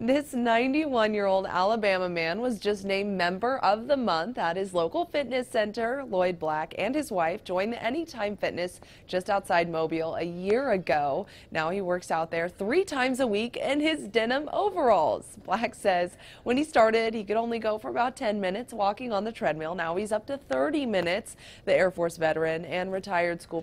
This 91 year old Alabama man was just named member of the month at his local fitness center. Lloyd Black and his wife joined the Anytime Fitness just outside Mobile a year ago. Now he works out there three times a week in his denim overalls. Black says when he started, he could only go for about 10 minutes walking on the treadmill. Now he's up to 30 minutes. The Air Force veteran and retired school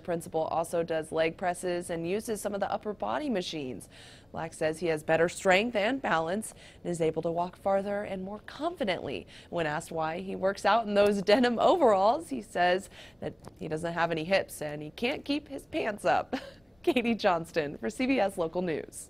principal also does leg presses and uses some of the upper body machines. Black says he has better strength and balance and is able to walk farther and more confidently. When asked why he works out in those denim overalls, he says that he doesn't have any hips and he can't keep his pants up. Katie Johnston for CBS Local News.